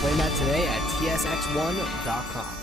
sure to get today at tsx1.com.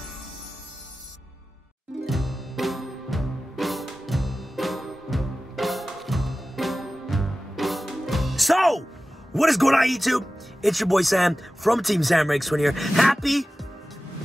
So, what is going on, YouTube? It's your boy Sam from Team Sam Rakes here. Happy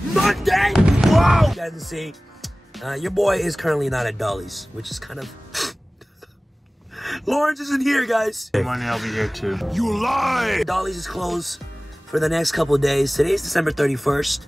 Monday! Wow! You guys can see, uh, your boy is currently not at Dolly's, which is kind of. Lawrence isn't here, guys. Money, I'll be here too. You lie! Dolly's is closed for the next couple days. Today is December 31st,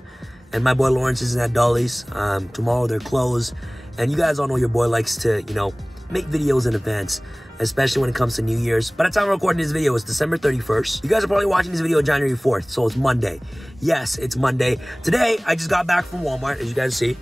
and my boy Lawrence isn't at Dolly's. Um, tomorrow they're closed, and you guys all know your boy likes to, you know, make videos in advance, especially when it comes to New Year's. By the time I'm recording this video, it's December 31st. You guys are probably watching this video January 4th, so it's Monday. Yes, it's Monday. Today, I just got back from Walmart, as you guys see.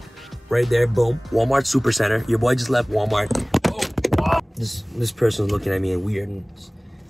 Right there, boom. Walmart Supercenter. Your boy just left Walmart. Oh. This, this person's looking at me in weird.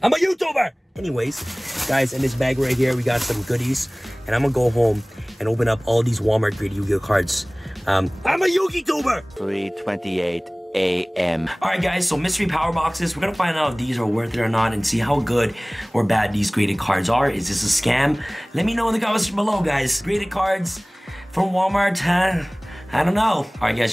I'm a YouTuber! Anyways, guys, in this bag right here, we got some goodies. And I'm gonna go home and open up all these Walmart Great Yu-Gi-Oh cards. Um, I'm a Yugi tuber! 328 a.m. Alright guys, so mystery power boxes. We're gonna find out if these are worth it or not and see how good or bad these graded cards are. Is this a scam? Let me know in the comments below, guys. Graded cards from Walmart, huh? I don't know. Alright guys,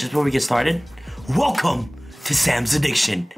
just before we get started, welcome to Sam's Addiction.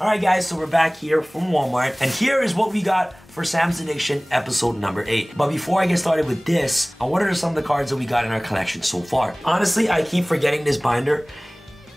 Alright guys, so we're back here from Walmart, and here is what we got for Sam's Addiction episode number 8. But before I get started with this, I what are some of the cards that we got in our collection so far? Honestly, I keep forgetting this binder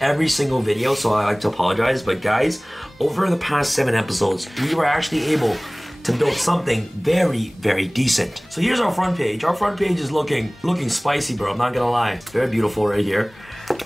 every single video, so I like to apologize, but guys, over the past 7 episodes, we were actually able to build something very, very decent. So here's our front page. Our front page is looking looking spicy, bro. I'm not gonna lie. Very beautiful right here.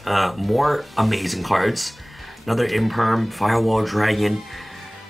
Uh, more amazing cards. Another Imperm, Firewall Dragon.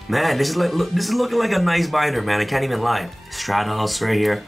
Man, this is like look, this is looking like a nice binder, man. I can't even lie. Stratos right here.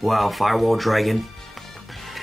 Wow, Firewall Dragon.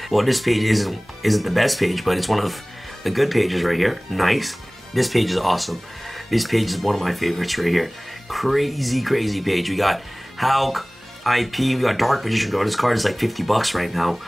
Well, this page isn't isn't the best page, but it's one of the good pages right here. Nice. This page is awesome. This page is one of my favorites right here. Crazy, crazy page. We got Hulk, IP, we got Dark Magician Girl. This card is like 50 bucks right now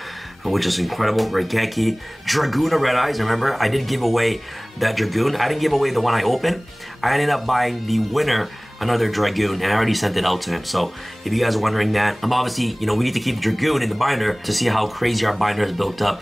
which is incredible. Raigeki, Dragoon of Red Eyes. Remember, I did give away that Dragoon. I didn't give away the one I opened. I ended up buying the winner another Dragoon, and I already sent it out to him. So if you guys are wondering that, I'm obviously, you know, we need to keep Dragoon in the binder to see how crazy our binder has built up,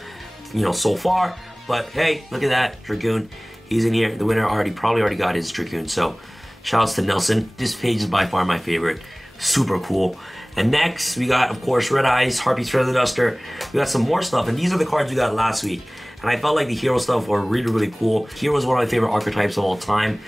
you know, so far. But hey, look at that, Dragoon. He's in here. The winner already probably already got his Dragoon. So shout to Nelson. This page is by far my favorite. Super cool. And next, we got, of course, Red Eyes, Harpy's Feather Duster. We got some more stuff, and these are the cards we got last week. And I felt like the hero stuff were really, really cool. Hero is one of my favorite archetypes of all time.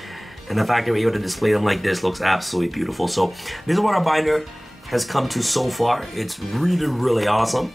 And the fact that we're able to display them like this looks absolutely beautiful. So this is what our binder has come to so far. It's really, really awesome.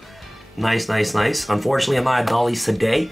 Nice, nice, nice. Unfortunately, I'm not at Dolly's today.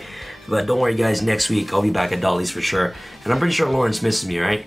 But don't worry, guys. Next week, I'll be back at Dolly's for sure. And I'm pretty sure Lawrence misses me, right?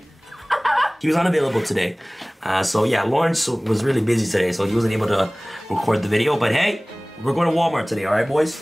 He was unavailable today. Uh, so yeah, Lawrence was really busy today, so he wasn't able to record the video. But hey, we're going to Walmart today, all right, boys?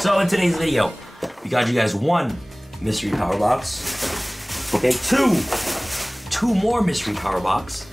So in today's video, we got you guys one mystery power box. Okay, two, two more mystery power box,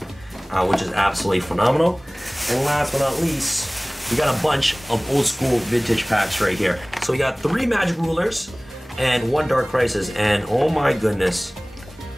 uh, which is absolutely phenomenal. And last but not least, we got a bunch of old school vintage packs right here. So we got three magic rulers and one dark crisis, and oh my goodness,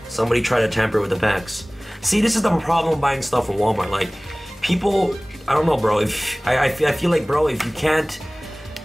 somebody tried to tamper with the packs. See, this is the problem buying stuff from Walmart. Like, people, I don't know, bro. If I, I, feel, I feel like, bro, if you can't,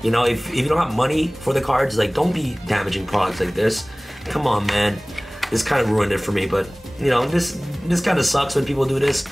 you know, if, if you don't have money for the cards, like, don't be damaging products like this. Come on, man. This kind of ruined it for me, but you know, this this kind of sucks when people do this.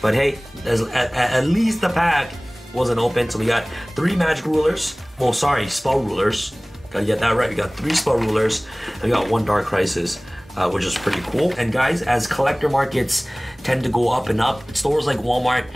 But hey, as, at, at least the pack wasn't open, so we got three magic rulers. Well, sorry, spell rulers. Gotta get that right. We got three spell rulers, and we got one dark crisis uh, which is pretty cool. And guys, as collector markets tend to go up and up, stores like Walmart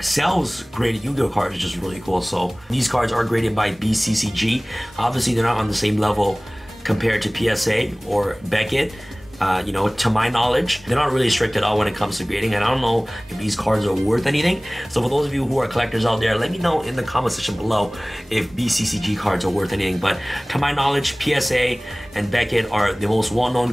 sells graded Yu-Gi-Oh cards, which is really cool. So these cards are graded by BCCG. Obviously, they're not on the same level compared to PSA or Beckett, uh, you know, to my knowledge, they're not really strict at all when it comes to grading, and I don't know if these cards are worth anything. So for those of you who are collectors out there, let me know in the comment section below if BCCG cards are worth anything. But to my knowledge, PSA and Beckett are the most well-known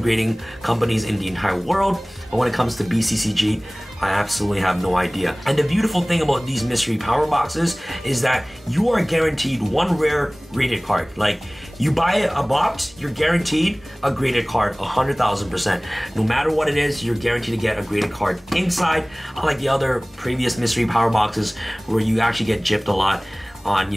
grading companies in the entire world. And when it comes to BCCG, I absolutely have no idea. And the beautiful thing about these mystery power boxes is that you are guaranteed one rare rated card. Like you buy a box, you're guaranteed a graded card, 100,000%. No matter what it is, you're guaranteed to get a graded card inside, unlike the other previous mystery power boxes where you actually get gypped a lot on you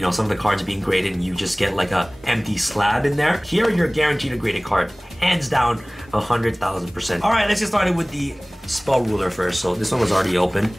know some of the cards being graded and you just get like a empty slab in there. Here you're guaranteed a graded card, hands down, a hundred thousand percent. All right, let's get started with the spell ruler first. So this one was already open.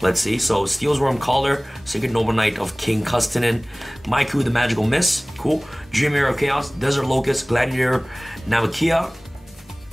Let's see. So Steelswarm Caller, Sacred Noble Knight of King Custennin, Maiku the Magical Mist, cool. Dream of Chaos, Desert Locust, Gladiator, Navakia,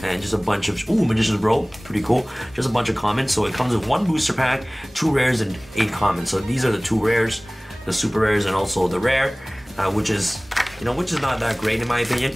and just a bunch of ooh magician's bro pretty cool. Just a bunch of commons. So it comes with one booster pack two rares and eight commons. So these are the two rares the super rares and also the rare uh, which is you know which is not that great in my opinion.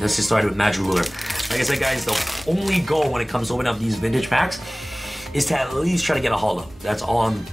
Let's get started with magic ruler. Like i said guys the only goal when it comes to opening up these vintage packs is to at least try to get a hollow that's all i'm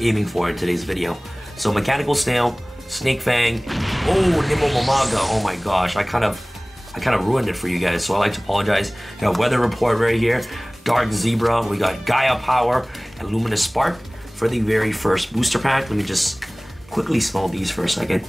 aiming for in today's video so mechanical snail snake fang oh nimble momonga oh my gosh i kind of I kind of ruined it for you guys, so I like to apologize. Got weather report right here, dark zebra. We got Gaia power and luminous spark for the very first booster pack. Let me just quickly smell these for a second.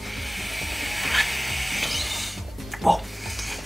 Oh,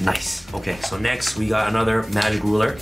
nice. Okay, so next we got another magic ruler.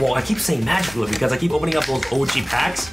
Well, I keep saying magic ruler because I keep opening up those OG packs.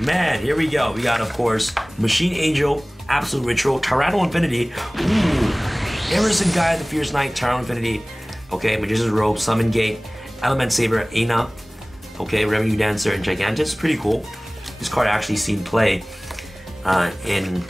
Man, here we go. We got, of course, Machine Angel, Absolute Ritual, Tyranno Infinity. Ooh, Emerson Guy, the Fierce Knight, Tyranno Infinity. Okay, Magician's Robe, Summon Gate, Element Saber, Aina. Okay, Revenue Dancer, and Gigantus. Pretty cool. This card I actually seen play uh, in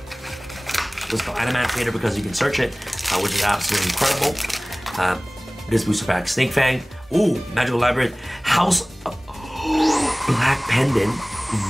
what's called Animat Trader because you can search it, uh, which is absolutely incredible. Uh, this booster pack, Snake Fang. Ooh, Magical Labyrinth. House Black Pendant.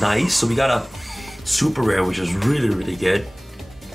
Nice. So we got a super rare, which is really, really good.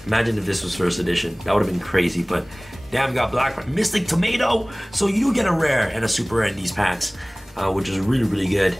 Imagine if this was first edition. That would have been crazy, but damn, we got Black Mystic Tomato. So you get a rare and a super rare in these packs, uh, which is really, really good.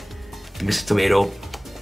Mystic Tomato,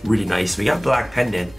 really nice. We got Black Pendant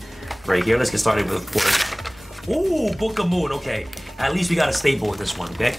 right here. Let's get started with, of course. Ooh, Book of Moon. Okay, at least we got a staple with this one, okay?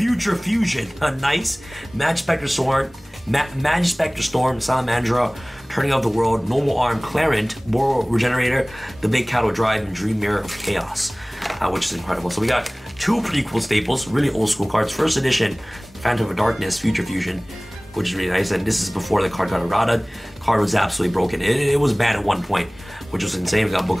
Future Fusion, a nice. Match Spectre Sword, Ma Magic Spectre Storm, Salamandra, Turning of the World, Normal Arm, Clarent, Boro Regenerator, The Big Cattle Drive, and Dream Mirror of Chaos, uh, which is incredible. So we got two pretty cool staples, really old school cards. First edition, Phantom of Darkness, Future Fusion, which is really nice. And this is before the card got errata. Card was absolutely broken. It, it was bad at one point, which was insane. We got Book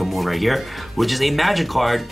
of Moon right here, which is a magic card,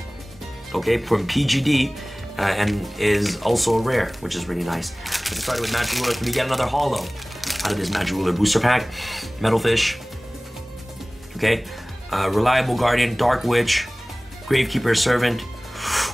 okay, from PGD. Uh, and is also a rare, which is really nice. Let's start with Magic Ruler. Can we get another hollow out of this Magic Ruler booster pack? Metal Fish. Okay. Uh, Reliable Guardian, Dark Witch, Gravekeeper Servant,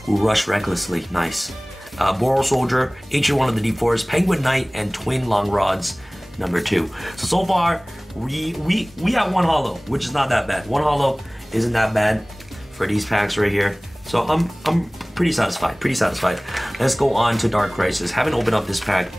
who Rush Recklessly. Nice. Uh, Boar Soldier, Ancient One of the Deep Forest, Penguin Knight, and Twin Long Rods, number two. So, so far, we, we, we have one hollow, which is not that bad. One hollow isn't that bad for these packs right here. So I'm I'm pretty satisfied, pretty satisfied. Let's go on to Dark Crisis. Haven't opened up this pack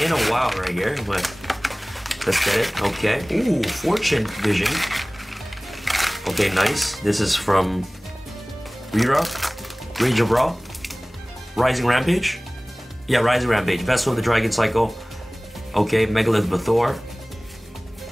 in a while right here, but let's get it. Okay. Ooh, Fortune Vision. Okay, nice. This is from Rira, Rage of Raw, Rising Rampage. Yeah, Rising Rampage. Vessel of the Dragon Cycle. Okay, Megalith Bethor.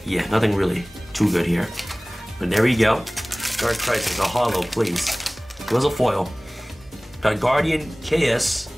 Yeah, nothing really too good here. But there we go. Dark Crisis, a hollow, please. It was a foil. Guardian Chaos,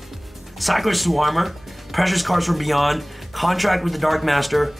Sacred Sue Armor, Precious Cards from Beyond, Contract with the Dark Master,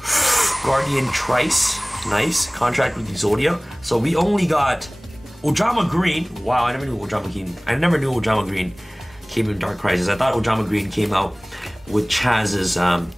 Guardian Trice, nice. Contract with Exodia. So we only got Ojama Green. Wow, I never knew Ojama came. I never knew Ojama Green came in Dark Crisis. I thought Ojama Green came out with Chazz's um,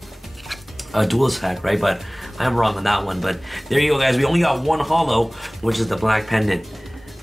uh, duelist pack, right? But I'm wrong on that one. But there you go, guys. We only got one hollow, which is the Black Pendant,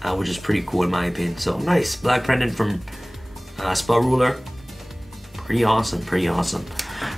uh, which is pretty cool in my opinion. So nice. Black Pendant from uh, Spell Ruler. Pretty awesome, pretty awesome.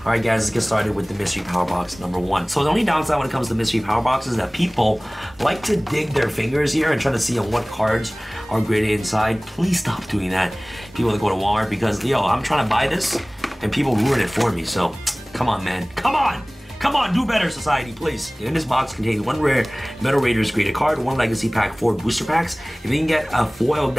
All right, guys, let's get started with the mystery power box number one. So the only downside when it comes to mystery power boxes is that people like to dig their fingers here and try to see what cards are graded inside. Please stop doing that. People that go to Walmart because yo, I'm trying to buy this and people ruin it for me. So come on, man, come on. Come on, do better, society, please. In this box contains one rare Metal Raiders graded card, one legacy pack, four booster packs. If you can get a foiled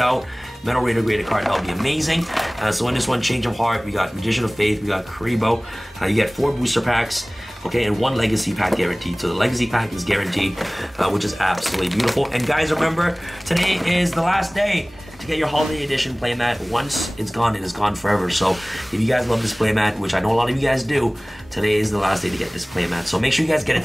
out Metal Raider graded card, that would be amazing. Uh, so in this one, Change of Heart, we got Magician of Faith, we got Kuriboh. Uh, you get four booster packs. Okay, and one legacy pack guaranteed. So the legacy pack is guaranteed, uh, which is absolutely beautiful. And guys, remember, today is the last day to get your holiday edition playmat. Once it's gone, it is gone forever. So if you guys love this playmat, which I know a lot of you guys do, today is the last day to get this playmat. So make sure you guys get it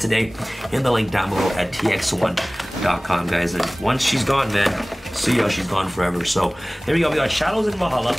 today in the link down below at tx1.com, guys. And once she's gone, man, see how she's gone forever. So there we go. We got Shadows in Valhalla.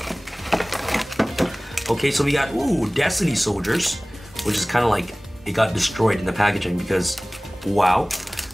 Okay, so we got, ooh, Destiny Soldiers, which is kind of like, it got destroyed in the packaging because, wow.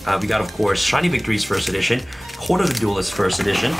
Uh, we got, of course, Shiny Victories First Edition, Code of the Duelist First Edition,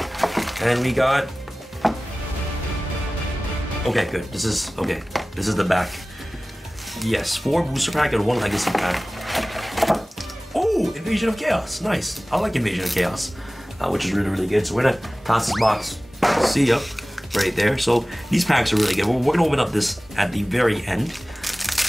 and we got... Okay, good. This is, okay, this is the back. Yes, four booster pack and one legacy pack. Oh, Invasion of Chaos. Nice. I like Invasion of Chaos, uh, which is really, really good. So we're gonna toss this box. See ya. Right there. So these packs are really good. We're, we're gonna open up this at the very end.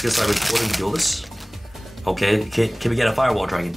Guess I Code of the Duelist. Okay, can, can we get a Firewall Dragon?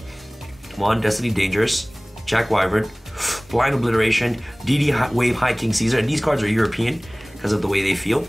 Come on, Destiny Dangerous, Jack Wyvern, Blind Obliteration, DD Wave High King Caesar, and these cards are European because of the way they feel.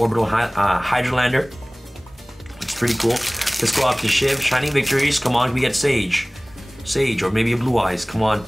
Orbital uh, Hydrolander, it's pretty cool. Let's go off to Shiv, Shining Victories. Come on, we get Sage, Sage, or maybe a Blue Eyes. Come on.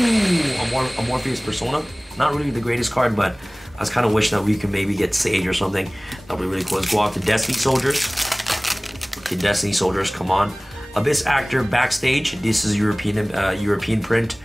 Ooh, a, Mor- a Morpheus Persona. Not really the greatest card, but I was kind of wishing that we could maybe get Sage or something. That would be really cool. Let's go off to Destiny Soldiers. Okay, Destiny Soldiers, come on. Abyss Actor Backstage. This is European uh, European print.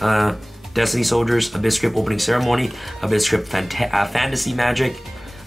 Uh, Destiny Soldiers, Abyss Script Opening Ceremony, Abyss Script Fanta- uh, Fantasy Magic,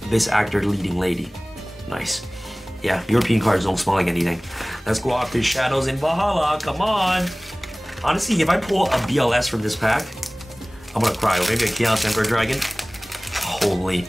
Abyss Actor Leading Lady. Nice. Yeah, European cards don't smell like anything. Let's go off to Shadows in Valhalla. Come on. Honestly, if I pull a BLS from this pack, I'm gonna cry. Maybe a Chaos Emperor Dragon. Holy.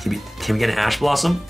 Can we, can we get an Ash Blossom?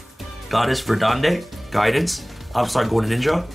Goddess Verdande. Guidance. Upstart Golden Ninja.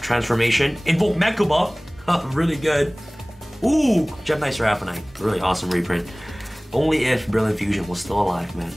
Transformation. Invoked Mechaba. really good. Ooh, Gem Knight Seraphinite. Really awesome reprint. Only if Brilliant Fusion was still alive, man.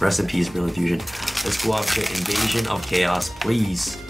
Rest in peace, Brilliant Fusion. Let's go to Invasion of Chaos, please.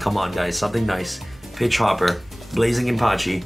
Come on, guys, something nice. Pitch Hopper, Blazing Inpachi,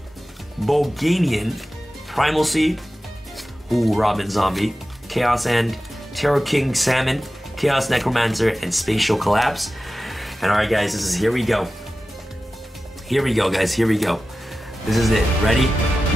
Boganian, Primal Seed, Ooh, Robin Zombie, Chaos End, Terror King Salmon, Chaos Necromancer, and Spatial Collapse. And alright, guys, this is here we go. Here we go, guys. Here we go. This is it. Ready?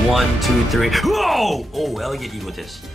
One, two, three. Whoa! Oh, elegant egotist.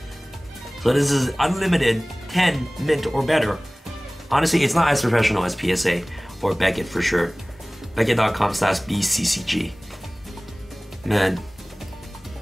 So this is unlimited 10 mint or better. Honestly, it's not as professional as PSA or Beckett for sure. Beckett.com slash BCCG. Man,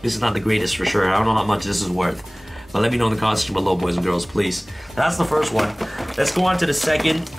this is not the greatest for sure. I don't know how much this is worth. But let me know in the comments below, boys and girls, please. That's the first one. Let's go on to the second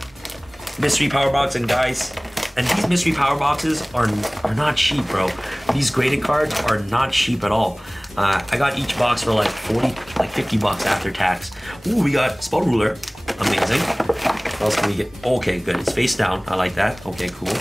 mystery power box. And guys, and these mystery power boxes are, are not cheap, bro. These graded cards are not cheap at all. Uh, I got each box for like 40, like 50 bucks after tax. Ooh, we got Spell Ruler. Amazing. What else can we get? Okay, good. It's face down. I like that. Okay, cool.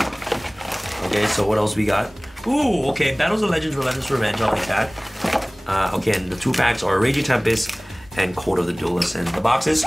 Okay, so what else we got? Ooh, okay. Battles of Legends Relentless Revenge. I like that. Uh, okay, and the two packs are Raging Tempest and Code of the Duelist. And the boxes.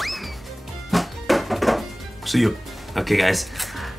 See you. Okay, guys.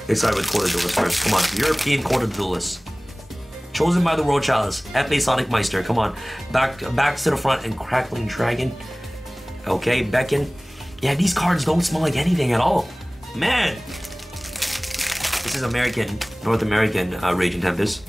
Let's start with Code of the Duelist first. Come on. European Code of the Duelist. Chosen by the World Chalice. F.A. Sonic Meister. Come on. Back, back to the front and Crackling Dragon. Okay, Beckon. Yeah, these cards don't smell like anything at all. Man. This is American, North American uh, Raging Tempest.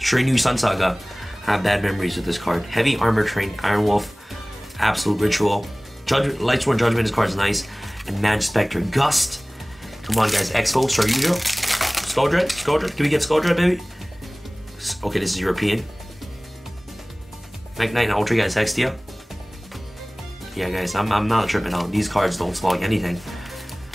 Shrenu Sun Saga. I have bad memories with this card. Heavy Armor Train, Iron Wolf, Absolute Ritual. Judgment, Lightsworn Judgment, this card's nice. And Mad Spectre. Gust. Come on, guys. Expo, Saryuja. Skoldred, Skoldred. Can we get Skoldred, baby? Okay, this is European. Mac Knight and Ultra, guys. Hextia. Yeah, guys, I'm, I'm not tripping out. These cards don't like anything.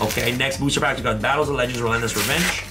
Okay, next booster pack, we got Battles of Legends, Relentless Revenge.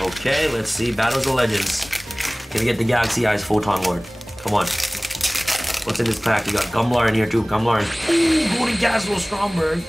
Okay, let's see. Battles of Legends. We get the Galaxy Eyes Photon Lord? Come on. What's in this pack? We got Gumlar in here too. Gumlar. Ooh, Golden Castle Stromberg.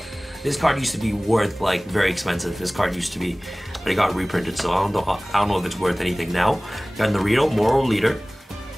This card used to be worth like very expensive. This card used to be, but it got reprinted, so I don't know. I don't know if it's worth anything now. Got Naruto, Moral Leader,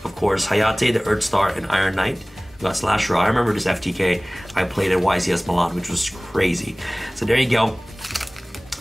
of course, Hayate, the Earth Star, and Iron Knight. We got Slasher. I remember this FTK I played at YCS Milan, which was crazy. So there you go.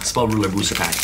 Spell Ruler Booster Pack.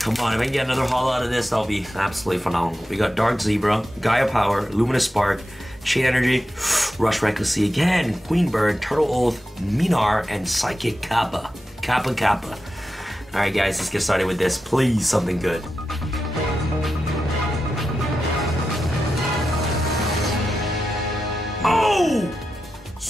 Come on, if I can get another haul out of this, that'll be absolutely phenomenal. We got Dark Zebra, Gaia Power, Luminous Spark, Chain Energy, Rush Recklessly again, Queen Bird, Turtle Oath, Minar, and Psychic Kappa. Kappa Kappa. All right, guys, let's get started with this. Please, something good.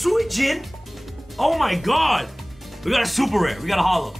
Suijin. Oh my God. We got a super rare. We got a hollow.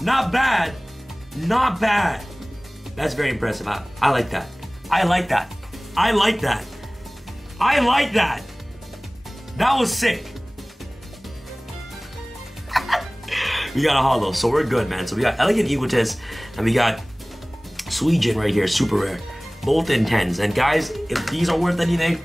Not bad. Not bad. That's very impressive. I, I like that. I like that. I like that. I like that. That was sick. we got a hollow, so we're good, man. So we got Elegant Egotist, and we got Suijin right here, super rare. Both in 10s. And guys, if these are worth anything,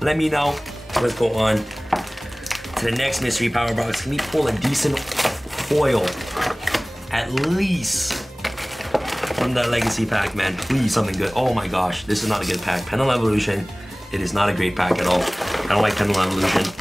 let me know. Let's go on to the next mystery power box. Can we pull a decent foil? At least from the legacy pack, man. Please, something good. Oh my gosh, this is not a good pack. Pendulum Evolution, it is not a great pack at all. I don't like Pendulum Evolution.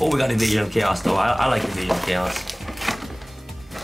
Oh, we got Invasion of Chaos though. I, I like Invasion of Chaos.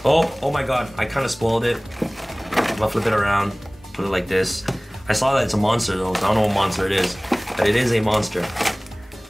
Oh, oh my god, I kind of spoiled it. I'll flip it around, put it like this. I saw that it's a monster though, I don't know what monster it is. But it is a monster.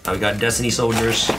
Now we got Destiny Soldiers.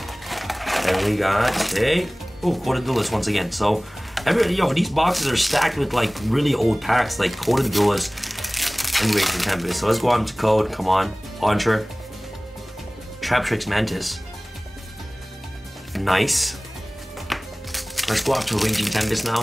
And we got a... Oh, Code Duelist once again. So, every, yo, these boxes are stacked with like really old packs, like the Duelist and Raging Tempest. So let's go on to Code, come on. Launcher. Traptrix Mantis. Nice. Let's go up to Raging Tempest now.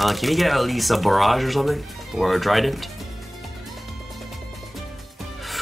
Uh, can we get at least a Barrage or something? Or a Trident?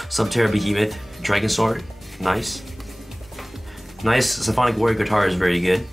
Subterror Behemoth, Dragon Sword, nice. Nice Symphonic Warrior guitar is very good.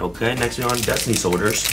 Okay, next we're on Destiny Soldiers.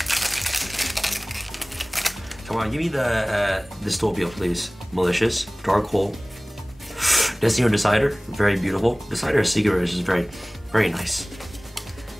Come on, give me the uh, Dystopia, please. Malicious, Dark Hole, Destiny Decider, very beautiful. Decider Secret is very, very nice.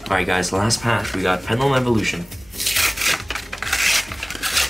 Alright guys, last pack, we got Pendulum Evolution.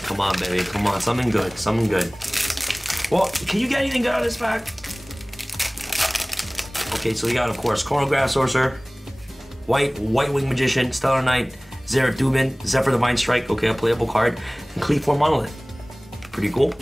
Come on, baby, come on, something good, something good. Well, can you get anything good out of this pack? Okay, so we got, of course, Chronograph Sorcerer, White, White Wing Magician, Stellar Knight, Zera Dubin, Zephyr the Mind Strike, okay, a playable card, and Cleave 4 Monolith. Pretty cool.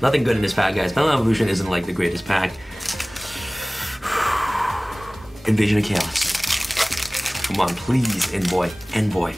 Nothing good in this pack, guys. Pendulum Evolution isn't like the greatest pack. Invasion of Chaos. Come on, please, Envoy, Envoy.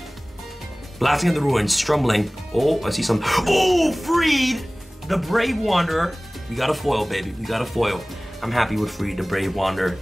Blasting of the Ruins, Strumbling. Oh, I see some. Oh, Freed! The Brave Wanderer. We got a foil, baby. We got a foil. I'm happy with Free the Brave Wander.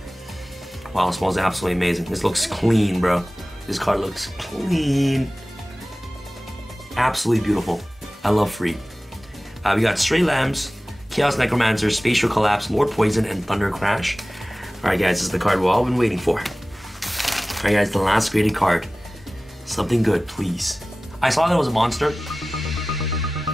Wow, it smells absolutely amazing. This looks clean, bro. This card looks clean. Absolutely beautiful. I love Free. Uh, we got Stray Lambs, Chaos Necromancer, Spatial Collapse, Lord Poison, and Thunder Crash. Alright guys, this is the card we've all been waiting for. Alright guys, the last graded card. Something good, please. I saw that was a monster.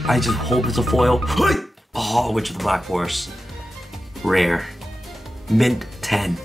I just hope it's a foil. Oh, Witch of the Black Forest. Rare. Mint 10.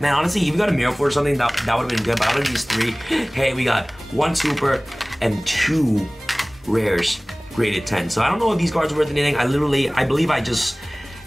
Man, honestly, if we got a Miracle or something, that, that would have been good. But out of these three, hey, we got one super and two rares graded 10. So I don't know if these cards are worth anything. I literally, I believe I just,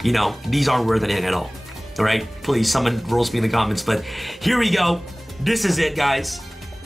you know, these aren't worth anything at all. All right, please, someone roast me in the comments. But here we go. This is it, guys.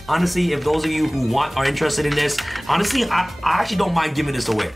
Honestly, if those of you who want are interested in this, honestly, I, I actually don't mind giving this away.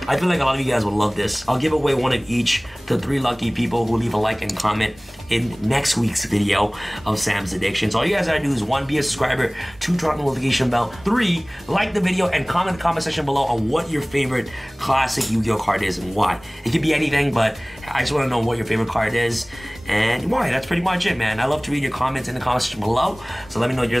I feel like a lot of you guys will love this. I'll give away one of each to three lucky people who leave a like and comment in next week's video of Sam's Addictions. All you guys gotta do is one, be a subscriber, two, turn on the notification bell, three, like the video and comment in the comment section below on what your favorite classic Yu-Gi-Oh card is and why. It could be anything, but I just wanna know what your favorite card is and why. That's pretty much it, man. I love to read your comments in the comment section below, so let me know your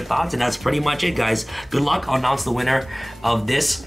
thoughts, and that's pretty much it, guys. Good luck. I'll announce the winner of this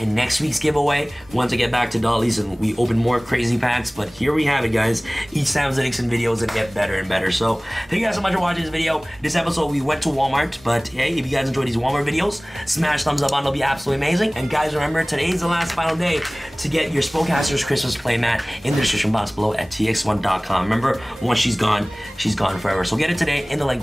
in next week's giveaway once I get back to Dolly's and we open more crazy packs. But here we have it, guys. Each time I'm Addiction videos that get better and better. So thank you guys so much for watching this video. This episode, we went to Walmart. But hey, if you guys enjoyed these Walmart videos, smash thumbs up on. It'll be absolutely amazing. And guys, remember, today's the last final day to get your Spellcasters Christmas playmat in the description box below at tx1.com. Remember, once she's gone, she's gone forever. So get it today in the link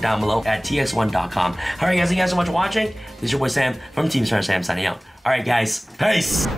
down below at tx1.com. All right, guys, thank you guys so much for watching. This is your boy Sam from Team Star Sam signing out. All right, guys. Peace. Be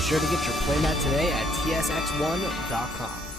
sure to get your playmat today at tsx1.com.